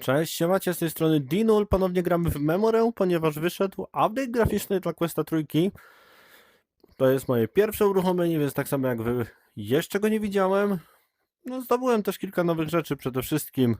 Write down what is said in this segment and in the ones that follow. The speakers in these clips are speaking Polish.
Cześć, siemacie, z tej strony Dinul. Ponownie gramy w Memorę, ponieważ wyszedł update graficzny dla Questa trójki. To jest moje pierwsze uruchomienie, więc tak samo jak wy jeszcze go nie widziałem. No, zdobyłem też kilka nowych rzeczy, przede wszystkim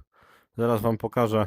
zaraz wam pokażę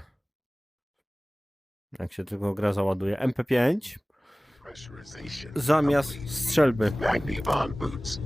jak się tylko gra załaduje. MP5 zamiast strzelby.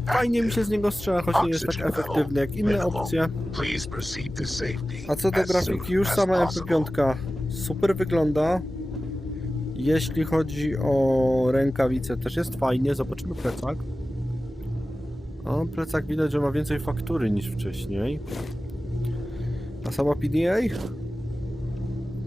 Fajnie mi się z niego strzela, choć nie jest tak efektywny jak inne opcje. A co do grafiki, już sama MP5 super wygląda. Jeśli chodzi o rękawice, też jest fajnie. Zobaczymy plecak. O, plecak widać, że ma więcej faktury niż wcześniej. A sama PDA?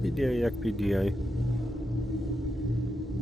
PDA jak PDA.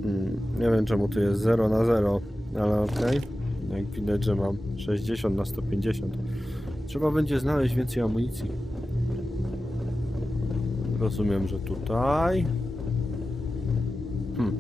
Hmm, nie wiem czemu tu jest 0 na 0, ale okej. Jak widać, że mam 60 na 150. Trzeba będzie znaleźć więcej amunicji. Rozumiem, że tutaj. Hmm.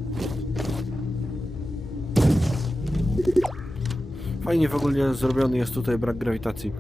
Fajnie w ogóle zrobiony jest tutaj brak grawitacji.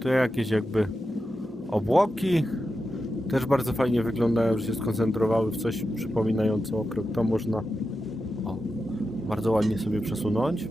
To jakieś jakby obłoki. Też bardzo fajnie wyglądają, że się skoncentrowały w coś przypominające okrąg. To można o, bardzo ładnie sobie przesunąć.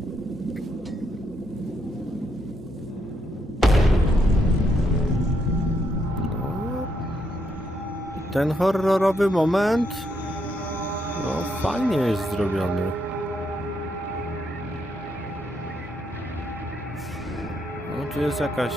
I Ten horrorowy moment no fajnie jest zrobiony. No tu jest jakaś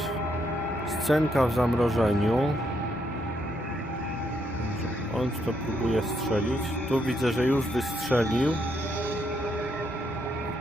scenka w zamrożeniu. On to próbuje strzelić. Tu widzę, że już wystrzelił.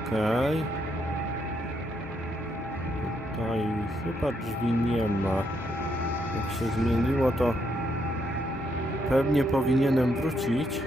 Okej. Tutaj chyba drzwi nie ma. Jak się zmieniło, to pewnie powinienem wrócić.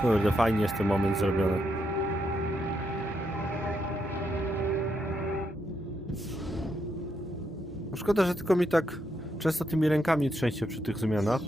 Kurde, fajnie jest ten moment zrobiony. Szkoda, że tylko mi tak często tymi rękami trzęsie przy tych zmianach.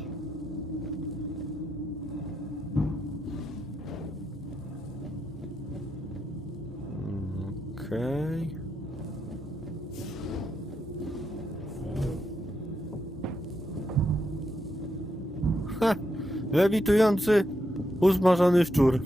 Okej. Ha! Lewitujący, uzmarzony szczur.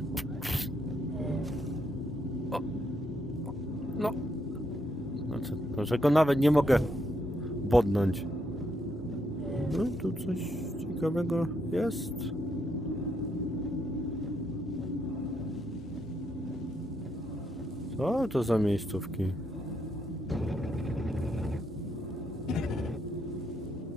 O. No. No, że go nawet nie mogę bodnąć. Coś ciekawego jest. Co to za miejscówki?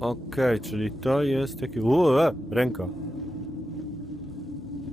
Okej, czyli to jest taki... Uuu, e, ręka.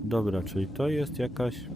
Dobra, czyli to jest jakaś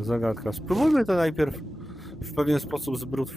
zagadka. Spróbujmy to najpierw w pewien sposób zbrut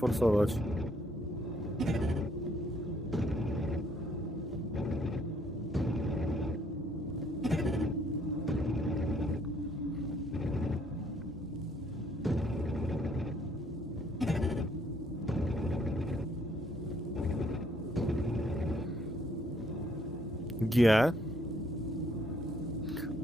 G.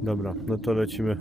Dobra, no to lecimy.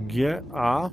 G, A.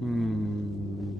Hmm.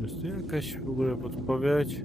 Jest tu jakaś w ogóle podpowiedź?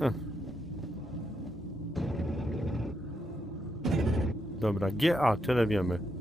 Ech. Dobra, G, A, tyle wiemy.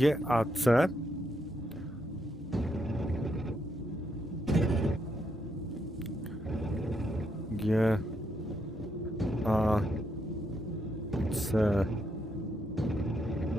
GAC G A C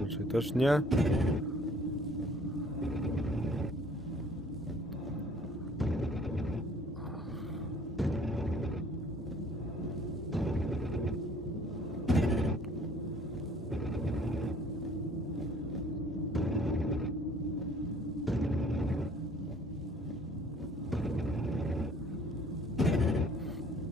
Raczej też nie.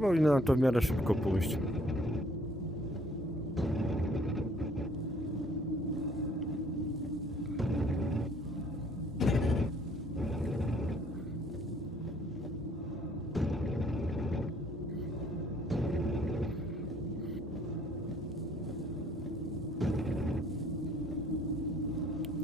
powinno nam to w miarę szybko pójść.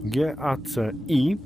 GACI.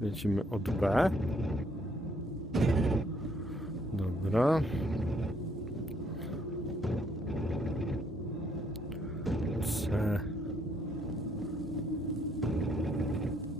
Lecimy od B. C.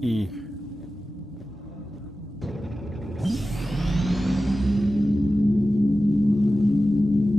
I.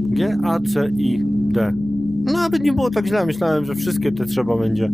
G, A, C, I, D. Nawet nie było tak źle. Myślałem, że wszystkie te trzeba będzie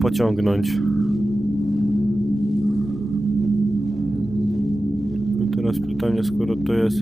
pociągnąć. I teraz pytanie, skoro to jest...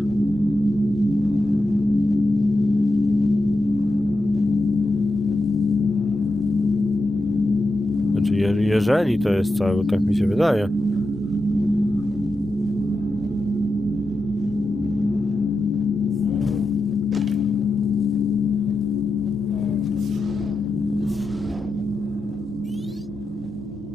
Znaczy, je, jeżeli to jest całe, bo tak mi się wydaje.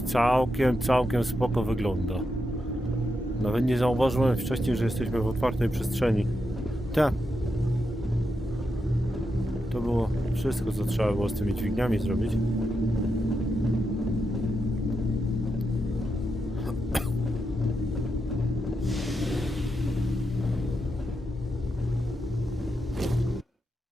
Całkiem, całkiem spoko wygląda. Nawet nie zauważyłem wcześniej, że jesteśmy w otwartej przestrzeni. Tak. To było wszystko, co trzeba było z tymi dźwigniami zrobić.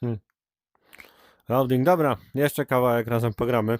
Hmm. Loading, dobra. Jeszcze kawałek razem pogramy.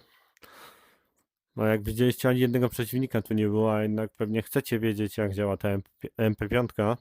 No jak widzieliście, ani jednego przeciwnika tu nie było, a jednak pewnie chcecie wiedzieć, jak działa ta MP, MP5.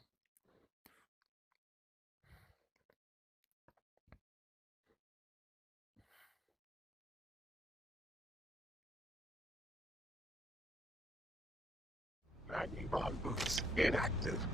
Magnebon boots inactive.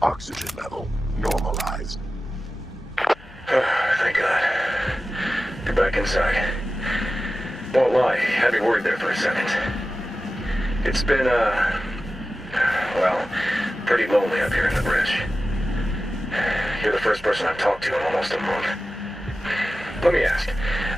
Oxygen level normalized. Thank God. You're back inside. Won't lie, had me worried there for a second. It's been, uh, well, pretty lonely up here in the bridge. You're the first person I've talked to in almost a month. Let me ask,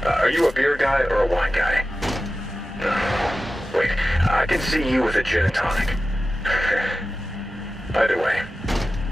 uh, are you a beer guy or a wine guy? No. Wait, I can see you with a gin and tonic. Either way,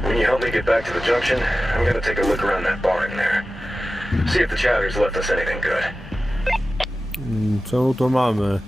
when you help me get back to the junction, I'm gonna take a look around that bar in there. See if the chatter's left us anything good. Mm, Co tu mamy?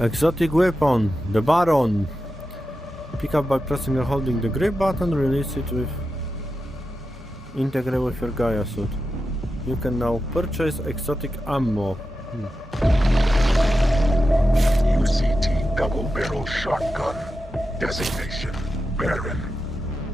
Exotic weapon, the Baron. Pick up by pressing and holding the grip button, release it with integrate with your Gaia suit. You can now purchase exotic ammo. UCT double barrel shotgun. Designation Baron.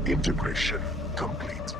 Integration complete.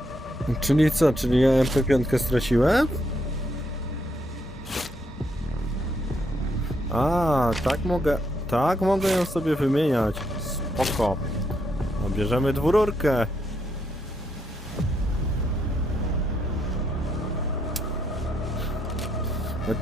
Czyli co? Czyli ja MP5 straciłem? A, tak mogę. Tak mogę ją sobie wymieniać. Spoko. No, bierzemy dwururkę.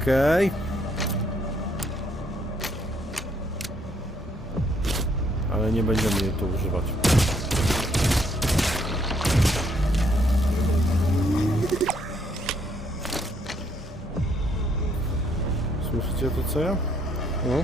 Okej. Ale nie będziemy jej tu używać. Słyszycie to co ja? No.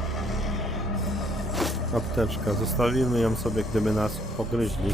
Apteczka. Zostawimy ją sobie, gdyby nas pogryźli.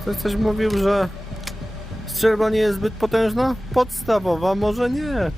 Ktoś coś mówił, że strzelba nie jest zbyt potężna? Podstawowa może nie.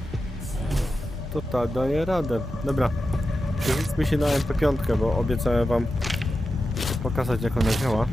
To ta daje radę. Dobra. Przerzućmy się na MP5, bo obiecałem wam pokazać jak ona działa.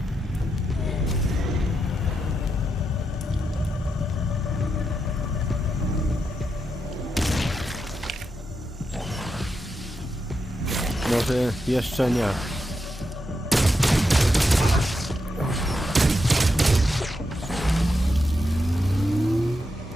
Może jeszcze nie.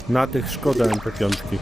Na tych szkoda MP5.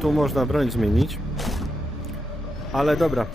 Tu można broń zmienić. Ale dobra.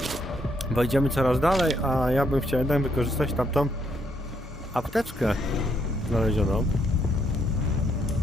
Wejdziemy coraz dalej, a ja bym chciał jednak wykorzystać tamtą apteczkę znalezioną.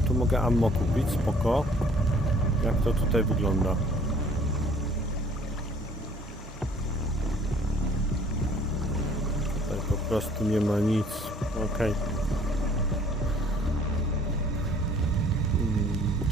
Tu mogę ammo kupić, spoko. Jak to tutaj wygląda? Tutaj po prostu nie ma nic. Okej. Mm,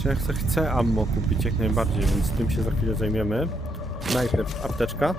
Czy ja chcę, chcę ammo kupić jak najbardziej, więc tym się za chwilę zajmiemy. Najpierw apteczka.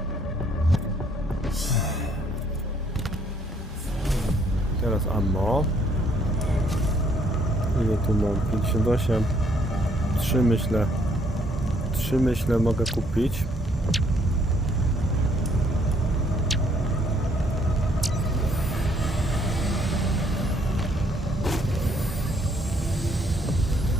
Teraz ammo. Ile tu mam? 58. 3 myślę. 3 myślę mogę kupić.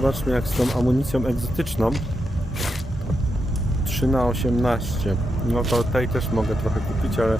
Zobaczmy jak z tą amunicją egzotyczną. 3 na 18. No to tej też mogę trochę kupić, ale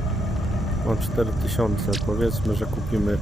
mam 4000. Powiedzmy, że kupimy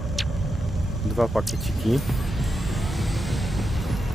dwa pakieciki.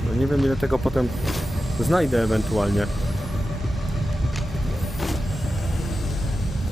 No nie wiem ile tego potem znajdę ewentualnie.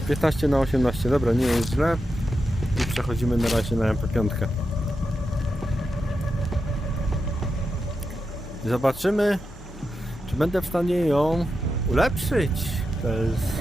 15 na 18, dobra, nie jest źle. I przechodzimy na razie na MP5. Zobaczymy, czy będę w stanie ją ulepszyć. To jest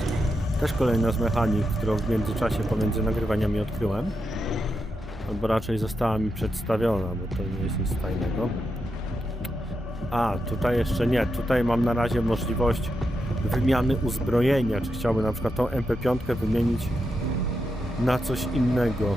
też kolejna z mechanik, którą w międzyczasie pomiędzy nagrywaniami odkryłem. Albo raczej została mi przedstawiona, bo to nie jest nic fajnego. A, tutaj jeszcze nie. Tutaj mam na razie możliwość wymiany uzbrojenia. Czy chciałbym na przykład tą MP5 wymienić na coś innego.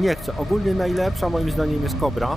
Nie chcę. Ogólnie najlepsza moim zdaniem jest Cobra.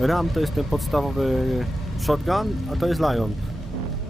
Ram to jest ten podstawowy shotgun, a to jest Lion.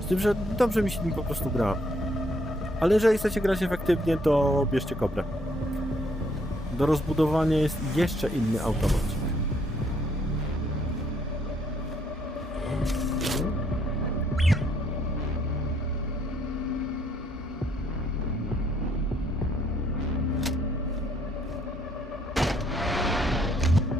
Z tym, że dobrze mi się nim po prostu gra. Ale jeżeli chcecie grać efektywnie, to bierzcie Cobrę. Do rozbudowania jest jeszcze inny automatik.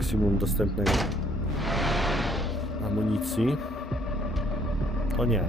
Maksimum dostępnej amunicji. To nie.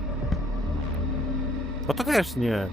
No to też nie.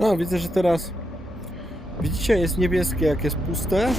No, widzę, że teraz widzicie, jest niebieskie jak jest puste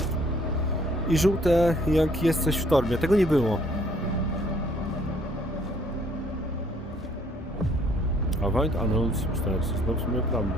i żółte jak jest coś w torbie. Tego nie było. Avoid unknown substances. No w sumie prawda.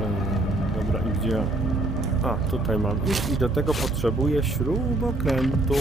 Eee, dobra, i gdzie? A, tutaj mam i do tego potrzebuję śrubokrętu.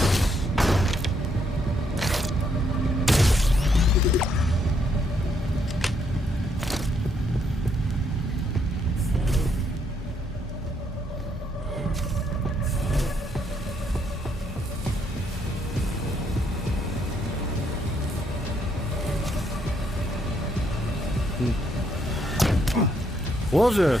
Łoże!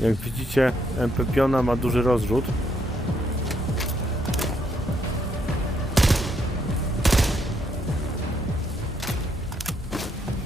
Jak widzicie, MP Piona ma duży rozrzut.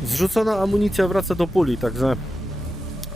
Zrzucona amunicja wraca do puli, także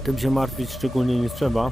tym się martwić szczególnie nie trzeba.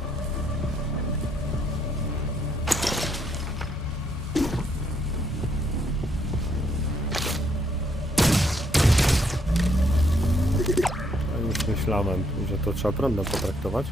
Że to trzeba prądem potraktować.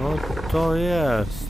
No to jest.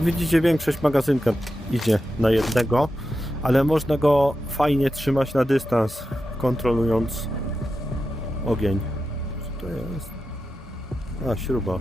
Jak widzicie, większość magazynka idzie na jednego, ale można go fajnie trzymać na dystans, kontrolując ogień. Co to jest? A, śruba.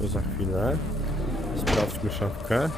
To za chwilę. Sprawdźmy szafkę.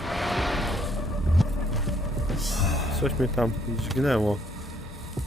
Coś mnie tam dźgnęło,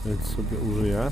więc sobie użyję.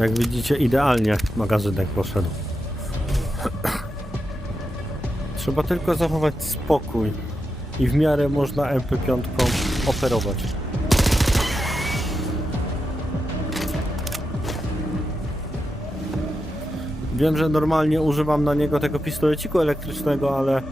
Jak widzicie, idealnie magazynek poszedł. Trzeba tylko zachować spokój i w miarę można MP5 operować. Wiem, że normalnie używam na niego tego pistoleciku elektrycznego, ale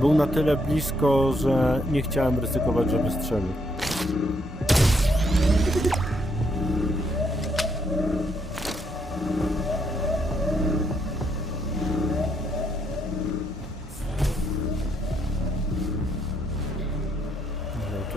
był na tyle blisko, że nie chciałem ryzykować, żeby strzelił.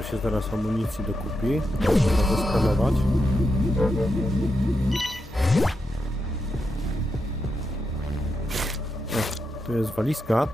Tu się zaraz amunicji dokupi. Można zeskanować. O, tu jest walizka.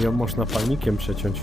Ją można palnikiem przeciąć.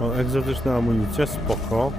O, egzotyczna amunicja, spoko.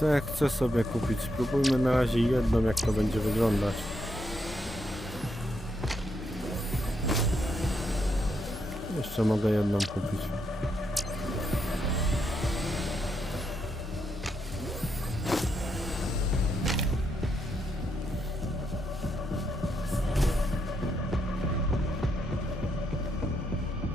Chcę, chcę sobie kupić. Spróbujmy na razie jedną, jak to będzie wyglądać. Jeszcze mogę jedną kupić.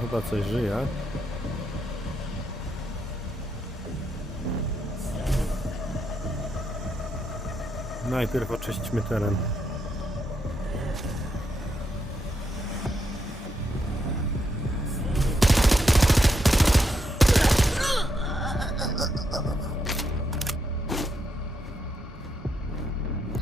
Chyba coś żyje. Najpierw oczyśćmy teren.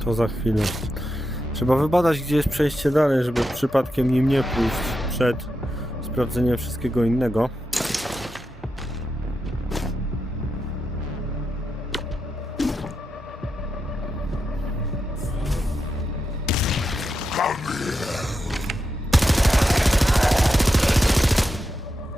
To za chwilę. Trzeba wybadać, gdzie jest przejście dalej, żeby przypadkiem nim nie pójść przed sprawdzeniem wszystkiego innego.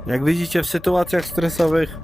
Jak widzicie w sytuacjach stresowych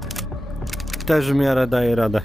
też w miarę daje radę.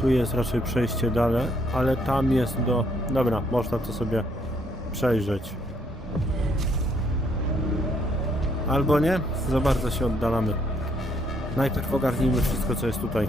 Tu jest raczej przejście dalej, ale tam jest do... Dobra, można to sobie przejrzeć. Albo nie, za bardzo się oddalamy. Najpierw ogarnijmy wszystko co jest tutaj.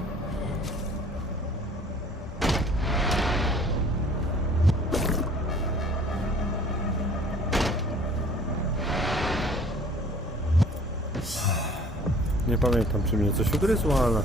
Nie pamiętam czy mnie coś ugryzło, ale...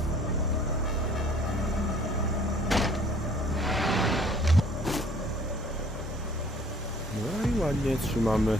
No i ładnie trzymamy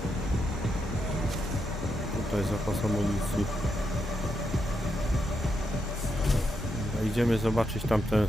tutaj zapas amunicji. Idziemy zobaczyć tamtę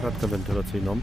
kratkę wentylacyjną.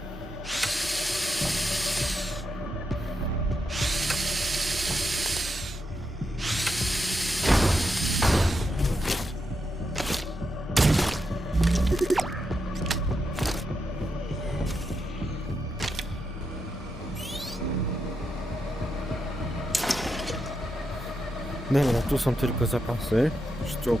Dobra, tu są tylko zapasy. Sztuk.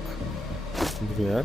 Dwie.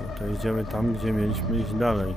No to idziemy tam, gdzie mieliśmy iść dalej.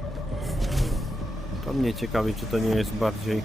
To mnie ciekawi, czy to nie jest bardziej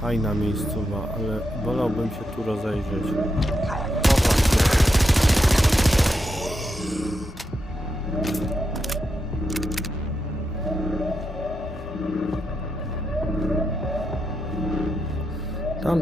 tajna miejscowa, ale wolałbym się tu rozejrzeć.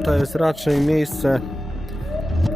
Tamto jest raczej miejsce,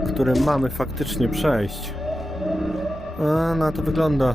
którym mamy faktycznie przejść. A, na to wygląda.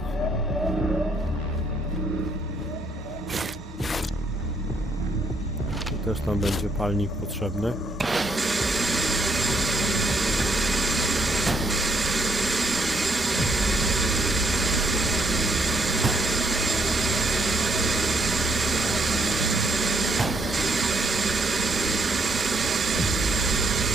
Tu też tam będzie palnik potrzebny.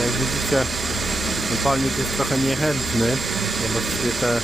Jak widzicie, ten palnik jest trochę niechętny, bo właściwie te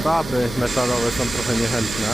sztaby metalowe są trochę niechętne.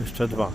Jeszcze dwa.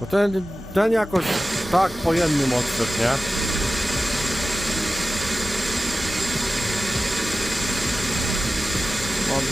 Bo ten, ten jakoś tak po jednym odszedł, nie?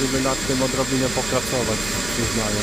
Mogliby nad tym odrobinę popracować, przyznaję.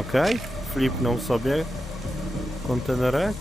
Okej, flipnął sobie kontenerek.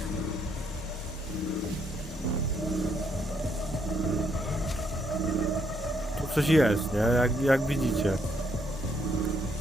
Tu coś jest, nie? Jak, jak widzicie.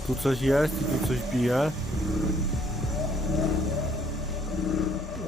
Tu coś jest i tu coś bije.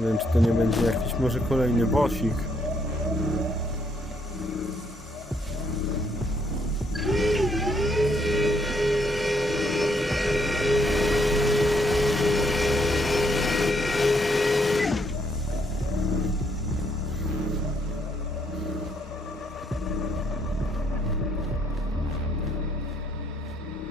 Nie czy to nie będzie jakiś może kolejny bosik.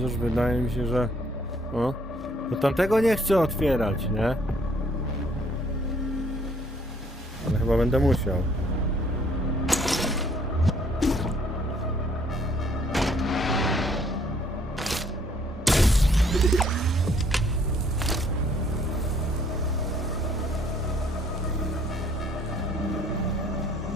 Cóż, wydaje mi się, że... O, no tamtego nie chcę otwierać, nie? Ale chyba będę musiał.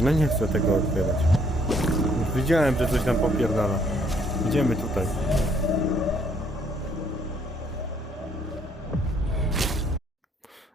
No nie chcę tego otwierać. Widziałem, że coś tam popierdala. Idziemy tutaj.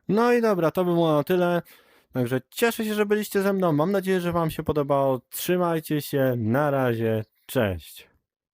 No i dobra, to by było na tyle. Także cieszę się, że byliście ze mną. Mam nadzieję, że Wam się podobało. Trzymajcie się. Na razie. Cześć.